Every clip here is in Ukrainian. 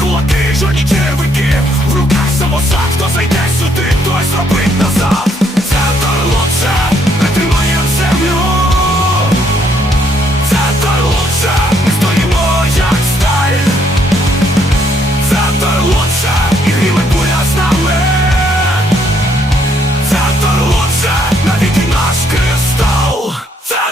кулаки, жодні червики.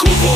Kubo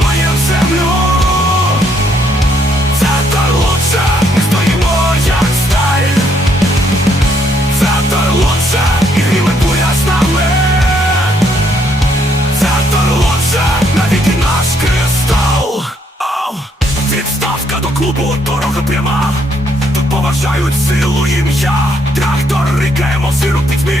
життя, трактор рикає, мов сіру пітьмі.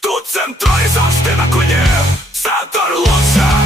Тут центрої завжди на коні. Сентор лучше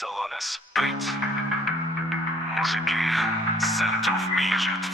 Salones Beat Музыки Center of Midget